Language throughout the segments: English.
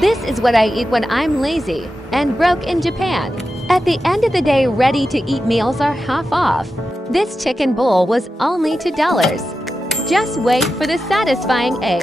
This is what I eat when I'm lazy and broke in Japan. At the end of the day, ready to eat meals are half off. This chicken bowl was only $2. Just wait for the satisfying egg.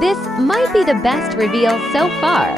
This might be the best reveal so far.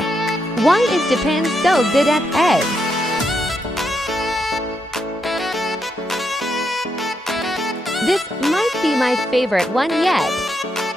Why is Japan so good at eggs? This might be my favorite one yet.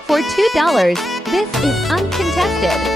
For $2, this is uncontested.